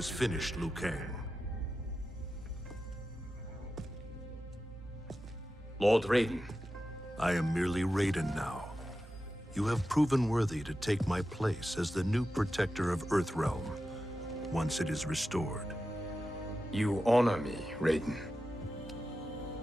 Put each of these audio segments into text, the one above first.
Is finished, Liu Kang. Lord Raiden. I am merely Raiden now. You have proven worthy to take my place as the new protector of Earthrealm, once it is restored. You honor me, Raiden.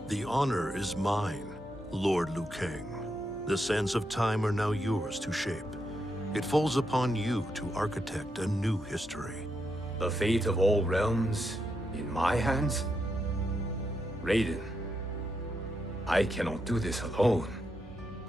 The honor is mine, Lord Liu Kang. The sands of time are now yours to shape. It falls upon you to architect a new history. The fate of all realms in my hands? Raiden, I cannot do this alone.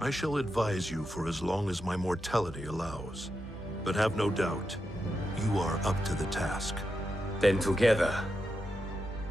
I shall advise you for as long as my mortality allows. But have no doubt, you are up to the task. Then together,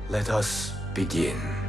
let us begin.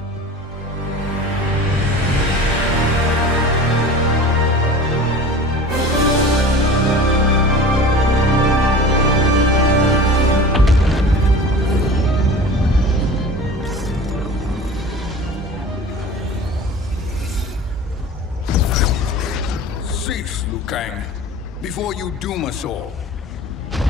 Before you doom us all.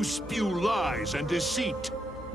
You spew lies and deceit.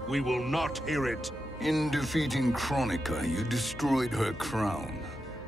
We will not hear it. In defeating Kronika, you destroyed her crown.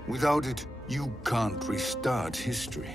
Without it, you can't restart history.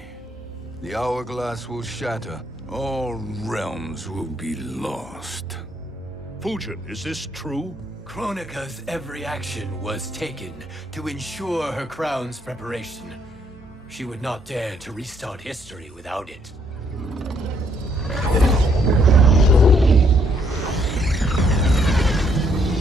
The hourglass will shatter. All realms will be lost. Fujin, is this true? Kronika's every action was taken to ensure her crown's preparation. She would not dare to restart history without it.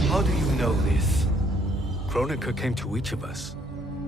How do you know this? Kronika came to each of us.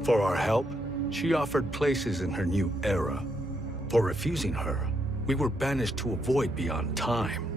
For our help, she offered places in her new era. For refusing her, we were banished to a void beyond time.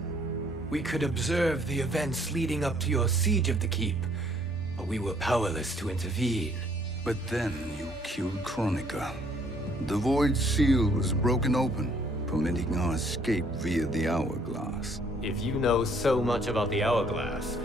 We could observe the events leading up to your siege of the keep, but we were powerless to intervene. But then you killed Kronika. The Void Seal was broken open, permitting our escape via the Hourglass. If you know so much about the Hourglass,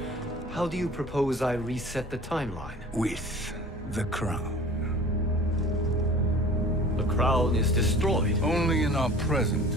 how do you propose I reset the timeline? With the crown. The crown is destroyed, Only in our present,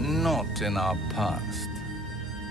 not in our past.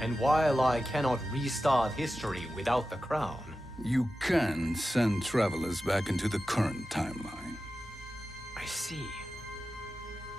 and while I cannot restart history without the crown, You can send travelers back into the current timeline. I see.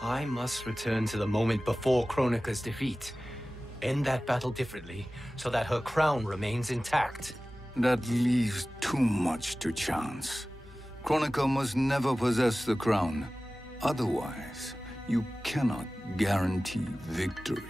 I must return to the moment before Kronika's defeat. End that battle differently, so that her crown remains intact. That leaves too much to chance. Kronika must never possess the crown. Otherwise, you cannot guarantee victory.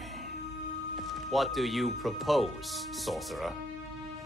What do you propose, sorcerer?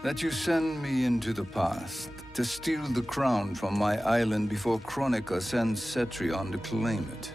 That you send me into the past to steal the crown from my island before Kronika sends Cetrion to claim it.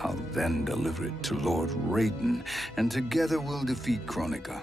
I'll then deliver it to Lord Raiden, and together we'll defeat Kronika.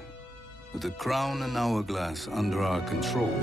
With the crown and hourglass under our control,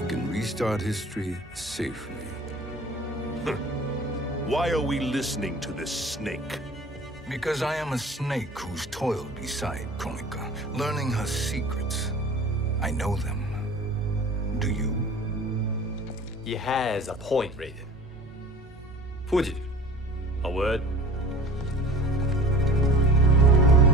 we can restart history safely. Why are we listening to this snake? Because I am a snake who's toiled beside Kronika, learning her secrets. I know them. Do you? He has a point, Raiden. Fujin, a word?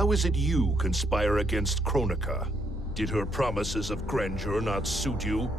How is it you conspire against Kronika? Did her promises of grandeur not suit you?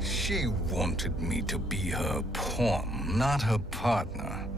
She wanted me to be her pawn, not her partner.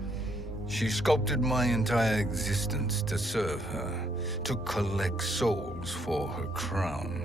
She sculpted my entire existence to serve her, to collect souls for her crown.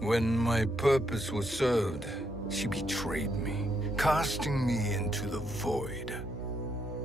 When my purpose was served, she betrayed me, casting me into the void.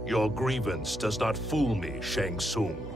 Your grievance does not fool me, Shang Tsung.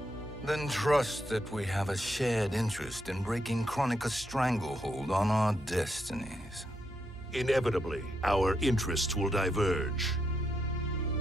Then trust that we have a shared interest in breaking Kronika's stranglehold on our destinies. Inevitably, our interests will diverge.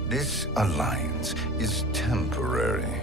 This alliance is temporary.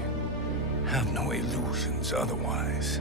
Have no illusions otherwise.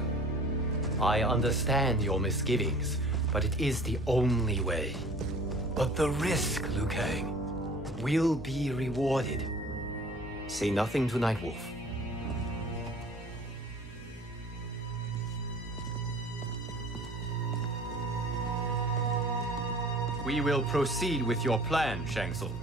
I understand your misgivings, but it is the only way. But the risk, Liu Kang, will be rewarded. Say nothing to Nightwolf. We will proceed with your plan, Shang Tsung.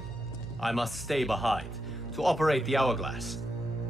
I must stay behind to operate the Hourglass.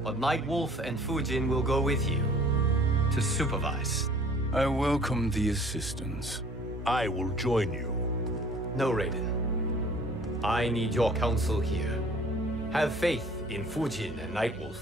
But Nightwolf and Fujin will go with you to supervise. I welcome the assistance. I will join you. No, Raiden. I need your counsel here. Have faith in Fujin and Nightwolf.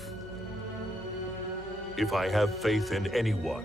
If I have faith in anyone,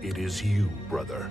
it is you, brother.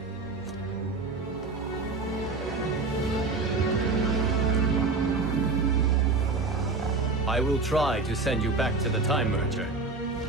I will try to send you back to the Time Merger.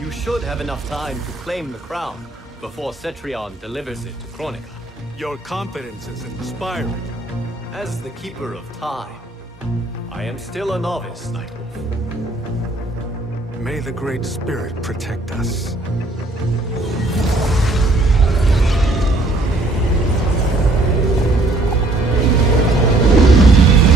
You should have enough time to claim the crown before Cetrion delivers it to Kronika. Your confidence is inspiring. As the Keeper of Time, I am still a novice, Nightwolf. May the Great Spirit protect us.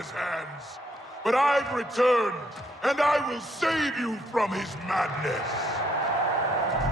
Pretender's hands. But I've returned, and I will save you from his madness.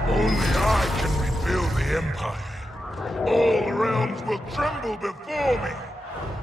Only I can rebuild the Empire. All realms will tremble before me.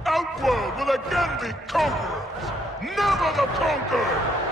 Outworld will again be conquerors, never the conquered!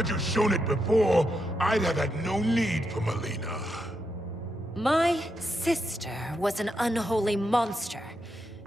Had you shown it before, I'd have had no need for Mileena. My sister was an unholy monster.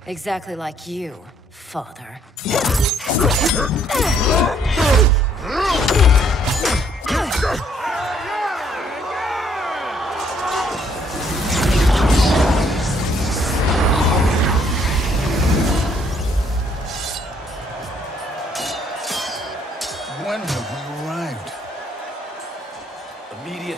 Exactly like you, father.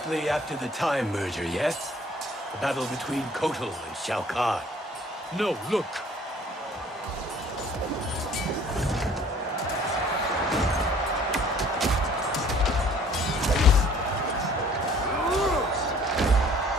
Immediately after the Time Merger, yes? The battle between Kotal and Shao Kahn. No, look!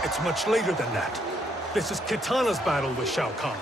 It's much later than that. This is Kitana's battle with Shao Kahn.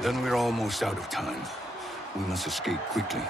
Then we're almost out of time. We must escape quickly.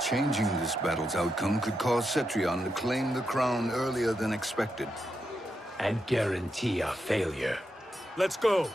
Changing this battle's outcome could cause Cetrion to claim the crown earlier than expected. And guarantee our failure. Let's go!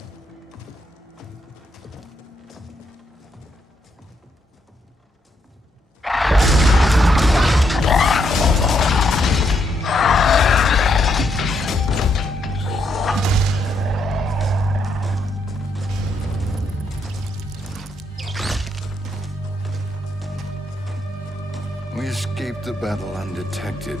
Battle undetected.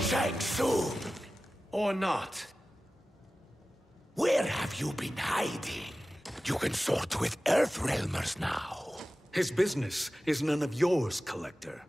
Shang Tsung! Or not. Where have you been hiding? You can sort with Earthrealmers now. His business is none of yours, Collector.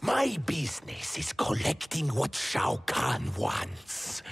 My business is collecting what Shao Kahn wants.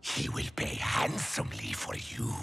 He will pay handsomely for you.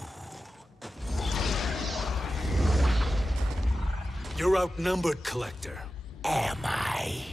You're outnumbered, Collector. Am I?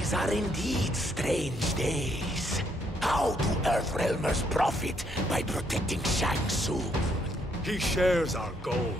These are indeed strange days. How do Earthrealmers profit by protecting Shang Tsung? He shares our goal.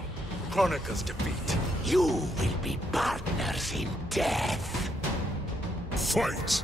Kronika's defeat. You will be partners in death. Fight!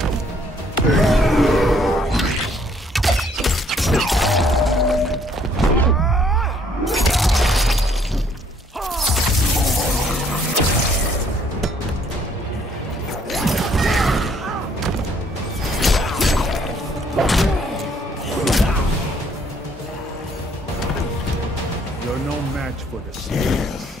Match for the Spear.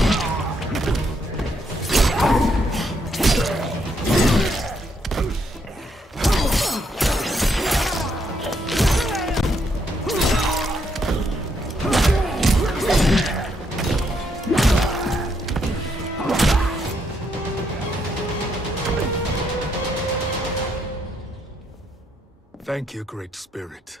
Thank you, Great Spirit.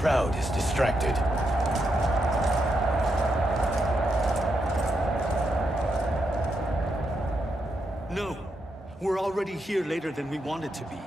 Crowd is distracted. No, we're already here later than we wanted to be.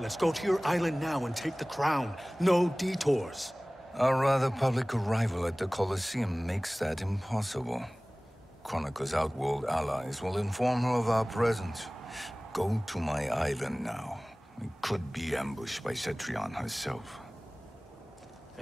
Let's go to your island now and take the crown. No detours. Our rather public arrival at the Colosseum makes that impossible. Kronika's outworld allies will inform her of our presence. Go to my island now. We could be ambushed by Cetrion herself.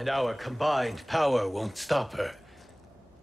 And our combined power won't stop her.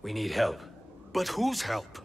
We need help. But whose help?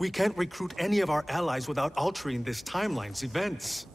We can't recruit any of our allies without altering this timeline's events.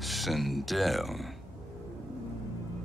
Sindel,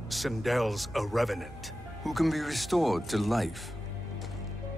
Sindel's a revenant. who can be restored to life,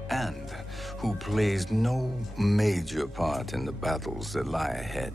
and who plays no major part in the battles that lie ahead.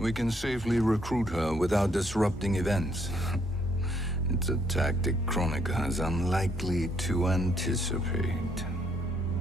We can safely recruit her without disrupting events. it's a tactic Kronika is unlikely to anticipate.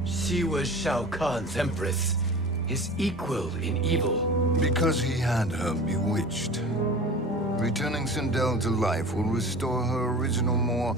She was Shao Kahn's empress, his equal in evil. Because he had her bewitched. Returning Sindel to life will restore her original, more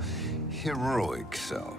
heroic self.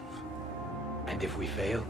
And if we fail?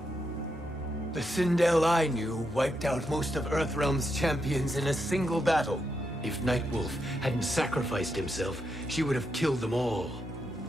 The Sindel I knew wiped out most of Earthrealm's champions in a single battle. If Nightwolf hadn't sacrificed himself, she would have killed them all.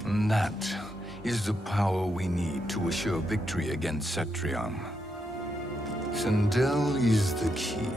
And that is the power we need to assure victory against Cetrion. Sindel is the key.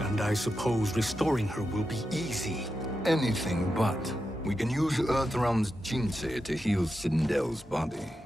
And I suppose restoring her will be easy. Anything but. We can use Earthrealm's Jinsei to heal Sindel's body.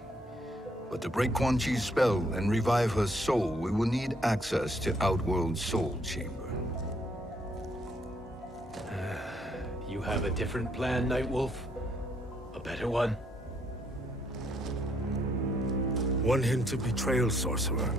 But to break Quan Chi's spell and revive her soul, we will need access to Outworld's Soul Chamber. Uh, you have a different plan, Nightwolf? A better one? One hint of betrayal, Sorcerer.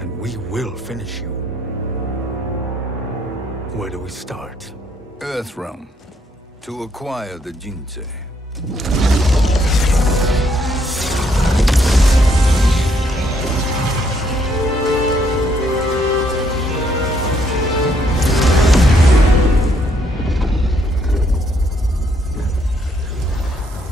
And we will finish you. Where do we start? Earthrealm. To acquire the Jinsei.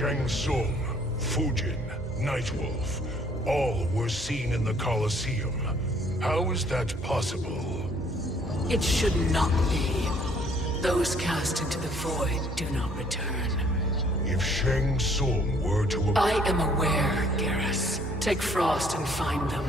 Shang Tsung, Fujin, Nightwolf, all were seen in the Colosseum. How is that possible? It should not be. Those cast into the void do not return. If Shang Tsung were to... I am aware, Geras. Take Frost and find them.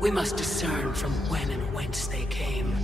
We must discern from when and whence they came.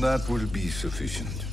That will be sufficient.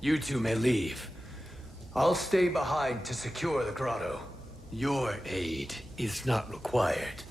You two may leave. I'll stay behind to secure the grotto. Your aid is not required.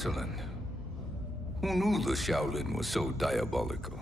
Excellent. Who knew the Shaolin was so diabolical?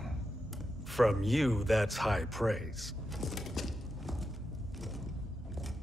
From you, that's high praise.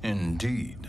Indeed.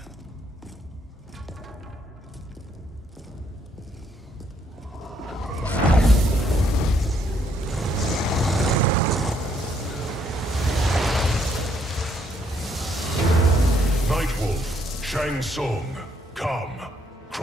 Nightwolf, Shang Tsung, come.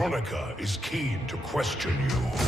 Kronika is keen to question you.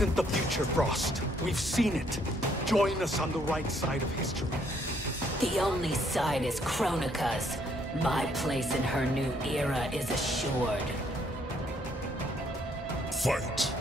Isn't the future, Frost. We've seen it. Join us on the right side of history. The only side is Kronika's. My place in her new era is assured. Fight!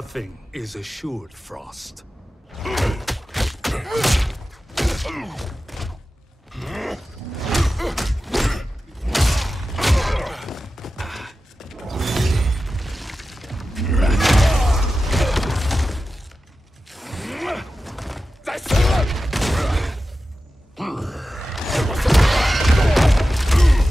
Nothing is assured, Frost.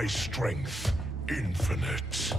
My strength infinite.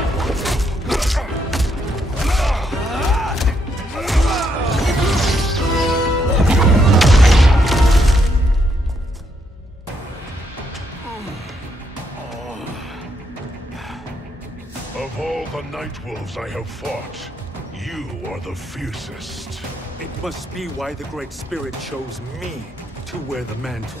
Wolves I have fought, you are the fiercest. It must be why the Great Spirit chose me to wear the mantle.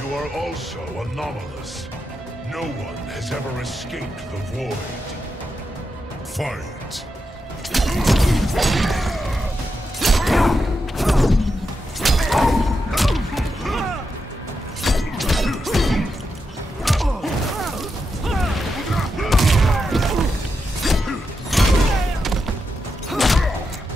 You are also anomalous. No one has ever escaped the Void. Fight!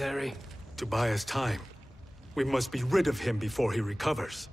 Necessary? To buy us time. We must be rid of him before he recovers.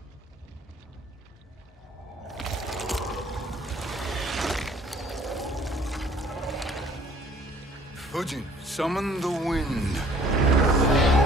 Fujin, summon the wind.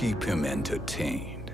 Keep him entertained.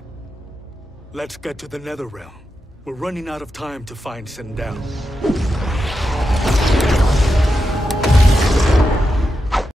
Let's get to the Netherrealm. We're running out of time to find Sindel.